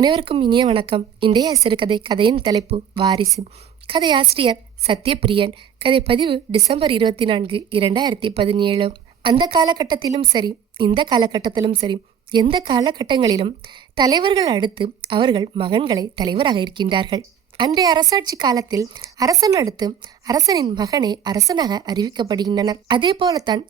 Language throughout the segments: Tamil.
அனைவருக்கும் இனிய வணக்கம். இன்றைய சிறுகதை கதையின் தலைப்பு வாரிசு. கதை ஆசிரியர் சத்யபிரியன். கதை பதிவு டிசம்பர் இருபத்தி நான்கு இரண்டாயிரத்தி பதினேழு. அந்த காலகட்டத்திலும் சரி இந்த காலகட்டத்திலும் சரி எந்த காலகட்டங்களிலும் தலைவர்கள் அடுத்து அவர்கள் மகன்களை தலைவராக இருக்கின்றார்கள். அன்றைய அரசாட்சி காலத்தில் அரசன் அடுத்து அரசனின் மகனே அரசனாக அறிவிக்கப்படுகின்றனர். அதே போலத்தான்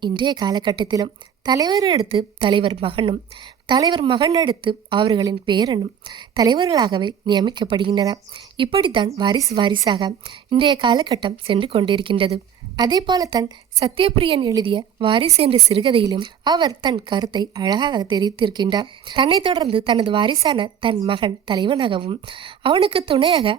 இன்றைய காலகட்டத்திலும் தலைவர் அடுத்து தலைவர் மகனும் தலைவர் மகன் அடுத்து அவர்களின் பேரனும் தலைவர்களாகவே நியமிக்கப்படுகின்றனர் இப்படித்தான் வாரிசு வாரிசாக இன்றைய காலகட்டம் சென்று கொண்டிருக்கின்றது. அதே போல தன் சத்யபிரியன் எழுதிய வாரிசு என்ற சிறுகதையிலும் அவர் தன் கருத்தை அழகாக தெரிவித்திருக்கின்றார். தன்னை தொடர்ந்து தனது வாரிசான தன் மகன் தலைவனாகவும் அவனுக்கு துணையாக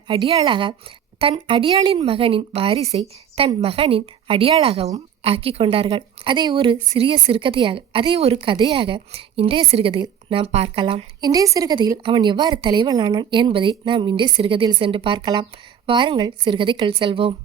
அடியாளாக தன் அடியாளின் மகனின் வாரிசை தன் மகனின் அடியாளாகவும் ஆக்கி கொண்டார்கள் அதை ஒரு சிறிய சிறுகதையாக அதை ஒரு கதையாக இன்றைய சிறுகதையில் நாம் பார்க்கலாம். இன்றைய சிறுகதையில் அவன் எவ்வாறு தலைவனானான் என்பதை நாம் இன்றைய சிறுகதையில் சென்று பார்க்கலாம். வாருங்கள் சிறுகதைகள் செல்வோம்.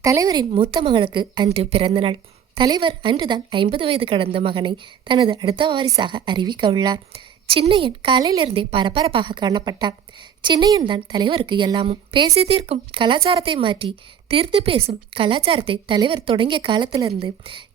தலைவரின் மூத்த மகனுக்கு அன்று பிறந்த நாள். தலைவர் அன்றுதான் ஐம்பது வயது கடந்த மகனை தனது அடுத்த வாரிசாக அறிவிக்க உள்ளார். சின்னையன் காலையிலிருந்தே பரபரப்பாக காணப்பட்டான். சின்னையன் தான் தலைவருக்கு எல்லாமும். பேசி தீர்க்கும் கலாச்சாரத்தை மாற்றி தீர்த்து பேசும் கலாச்சாரத்தை தலைவர் தொடங்கிய காலத்திலிருந்து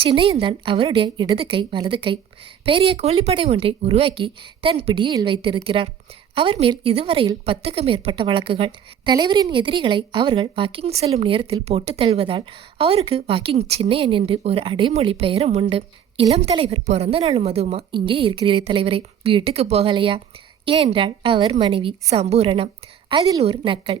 சின்னையன் தான் அவருடைய இடது கை வலது கை. பெரிய கூலிப்படை ஒன்றை உருவாக்கி தன் பிடியில் வைத்திருக்கிறார். அவர் மேல் இதுவரையில் பத்துக்கும் மேற்பட்ட வழக்குகள். தலைவரின் எதிரிகளை அவர்கள் வாக்கிங் செல்லும் நேரத்தில் போட்டு தள்ளுவதால் அவருக்கு வாக்கிங் சின்னையன் என்று ஒரு அடைமொழி பெயரும் உண்டு. இளம் தலைவர் பிறந்த நாளும் மதுமா இங்கே இருக்கிறீரே தலைவரை வீட்டுக்கு போகலையா? என்றாள் அவர் மனைவி சம்பூரணம். அதில் ஒரு நக்கல்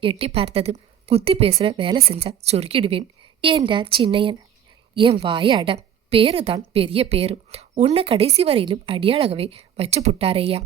எட்டி பார்த்தது. குத்தி பேசுற வேலை செஞ்சா சொருக்கிடுவேன் என்றார் சின்னையன். என் வாயாட பேரு தான் பெரிய பேரு. உன்னை கடைசி வரையிலும் அடியாளகவே வச்சு புட்டாரையா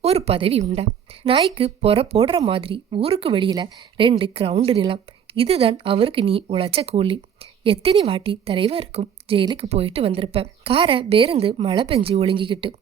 ஒரு பதவி உண்டா? நாய்க்கு பொற போடுற மாதிரி ஊருக்கு வெளியில ரெண்டு கிரவுண்டு நிலம். இதுதான் அவருக்கு நீ உழைச்ச கூலி. எத்தனை வாட்டி தலைவருக்கும் ஜெயிலுக்கு போயிட்டு வந்திருப்பேன் காரை பேருந்து மழை பெஞ்சு ஒழுங்கிக்கிட்டு.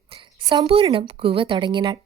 சம்பூரணம் கூவ தொடங்கினாள்.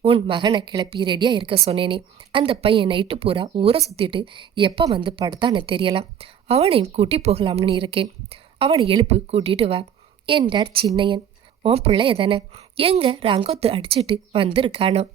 உன் மகனை கிளப்பி ரெடியாக இருக்க சொன்னேனே. அந்த பையன் நைட்டு பூரா ஊரை சுற்றிட்டு எப்போ வந்து படுத்தான்னு தெரியலாம். அவனையும் கூட்டி போகலாம்னு இருக்கேன். அவனை எழுப்பு கூட்டிட்டு வா. என்றார் சின்னையன். உன் பிள்ளைய தானே. எங்க ரங்கத்து அடிச்சிட்டு வந்திருக்கானோ?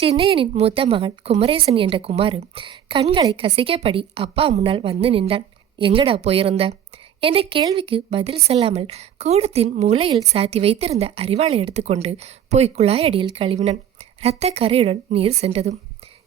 சின்னையனின் மூத்த மகன் குமரேசன் என்ற குமார் கண்களை கசிக்கப்படி அப்பா முன்னால் வந்து நின்றான். எங்கடா போயிருந்த? என்ற கேள்விக்கு பதில் சொல்லாமல் கூடத்தின் மூலையில் சாத்தி வைத்திருந்த அறிவாளை எடுத்துக்கொண்டு போய் குழாயடியில் கழுவினான். இரத்த கரையுடன் நீர் சென்றதும்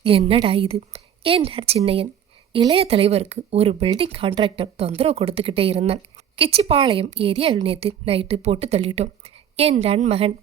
என்னடா இது? என்றார் சின்னையன். இளைய தலைவருக்கு ஒரு பில்டிங் கான்ட்ராக்டர் தொந்தரவு கொடுத்துக்கிட்டே இருந்தான். கிச்சிப்பாளையம் ஏரியாவில் நேற்று நைட்டு போட்டு தள்ளிட்டோம் என்றான் மகன்.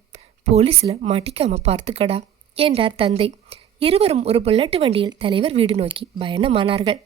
போலீஸில் மாட்டிக்காம பார்த்துக்கடா என்றார் தந்தை. இருவரும் ஒரு புல்லட்டு வண்டியில் தலைவர் வீடு நோக்கி பயணமானார்கள்.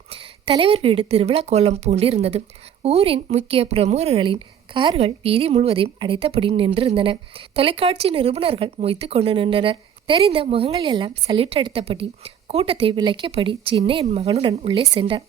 தலைவர் வீடு திருவிழா கோலம் பூண்டிருந்தது. ஊரின் முக்கிய பிரமுகர்களின் கார்கள் வீதி முழுவதையும் அடைத்தபடி நின்றிருந்தன. தொலைக்காட்சி நிருபணர்கள் மொய்த்து கொண்டு நின்றனர். தெரிந்த முகங்கள் எல்லாம் சலிட்டடித்தபடி கூட்டத்தை விளக்கியபடி சின்ன என் மகனுடன் உள்ளே சென்றார்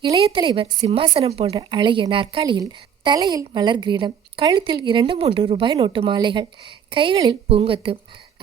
இளைய தலைவர் சிம்மாசனம் போன்ற அழகிய நாற்காலியில் தலையில் மலர் கிரீடம் கழுத்தில் இரண்டு மூன்று ரூபாய் நோட்டு மாலைகள் கைகளில் பூங்கொத்து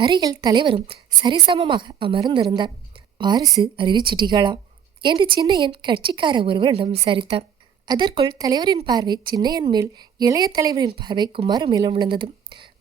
அருகில் தலைவரும் சரிசமமாக அமர்ந்திருந்தார். வாரிசு அறிவிச்சிட்டீங்களா என்று சின்னையன் கட்சிக்கார ஒருவரிடம் விசாரித்தார். அதற்குள் தலைவரின் பார்வை சின்னையன் மேல் இளைய தலைவரின் பார்வை குமார் மேலும் விழுந்தது.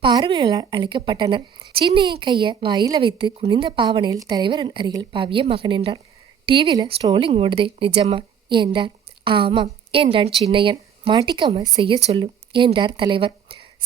பார்வைகளால் அழைக்கப்பட்டனர் சின்னையன் கையை வாயில வைத்து குனிந்த பாவனையில் தலைவரின் அருகில் பவியமாக நின்றார் டிவியில ஸ்ட்ரோலிங் ஓடுதே நிஜமா? என்றார். ஆமாம் என்றான் சின்னையன். மாட்டிக்காம செய்ய சொல்லும் என்றார் தலைவர்.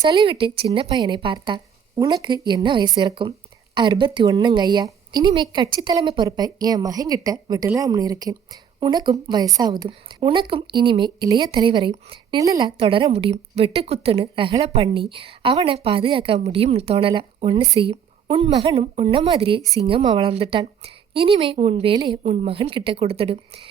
சொல்லிவிட்டு சின்ன பையனை பார்த்தார். உனக்கு என்ன வயசு இருக்கும் அறுபத்தி ஒன்றுங்க ஐயா. இனிமே கட்சி தலைமை பொறுப்பை என் மகன்கிட்ட விடலாம்னு இருக்கேன். உனக்கும் வயசாகுது. உனக்கும் இனிமே இளைய தலைவரை நிழலா தொடர முடியும். வெட்டு குத்துன்னு ரகல பண்ணி அவனை பாதுகாக்க முடியும்னு தோணல. ஒன்று செய்யும். உன் மகனும் உன்ன மாதிரியே சிங்கமாக வளர்ந்துட்டான். இனிமே உன் வேலையை உன் மகன் கிட்ட கொடுத்துடும்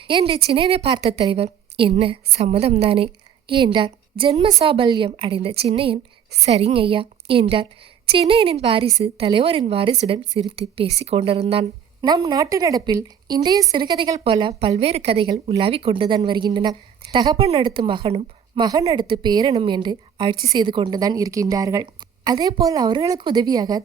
என்று சின்னனை பார்த்த தலைவர் என்ன சம்மதம் தானே? என்றார். ஜென்ம சாபல்யம் அடைந்த சின்னையன் சரிங்க ஐயா என்றார். சென்னையனின் வாரிசு தலைவரின் வாரிசுடன் சிரித்து பேசிக் கொண்டிருந்தான். நம் நாட்டு நடப்பில் இன்றைய சிறுகதைகள் போல பல்வேறு கதைகள் உலாவிக் கொண்டுதான் வருகின்றன. தகப்பன் அடுத்து மகனும் மகன் அடுத்து பேரனும் என்று ஆட்சி செய்து கொண்டுதான் இருக்கின்றார்கள். அதேபோல் அவர்களுக்கு உதவியாக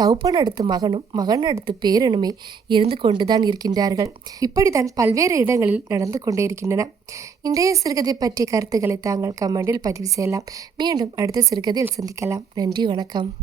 தவுப்பன் அடுத்து மகனும் மகன் அடுத்து பேரனுமே இருந்து கொண்டுதான் இருக்கின்றார்கள். இப்படித்தான் பல்வேறு இடங்களில் நடந்து கொண்டே இருக்கின்றன. இன்றைய சிறுகதை பற்றிய கருத்துக்களை தாங்கள் கமெண்டில் பதிவு செய்யலாம். மீண்டும் அடுத்த சிறுகதையில் சந்திக்கலாம். நன்றி வணக்கம்.